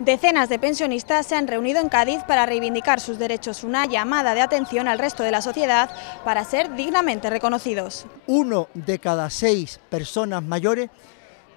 Decenas de pensionistas se han reunido en Cádiz para reivindicar sus derechos, una llamada de atención al resto de la sociedad para ser dignamente reconocidos. Uno de cada seis personas mayores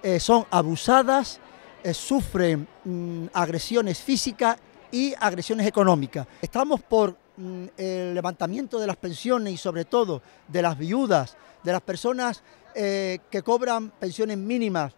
eh, son abusadas, eh, sufren mm, agresiones físicas y agresiones económicas. Estamos por mm, el levantamiento de las pensiones y sobre todo de las viudas, de las personas eh, que cobran pensiones mínimas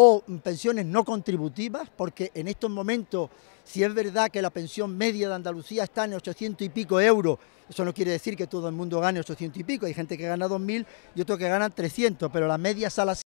o pensiones no contributivas, porque en estos momentos, si es verdad que la pensión media de Andalucía está en 800 y pico euros, eso no quiere decir que todo el mundo gane 800 y pico, hay gente que gana 2.000 y otros que ganan 300, pero la media sale así.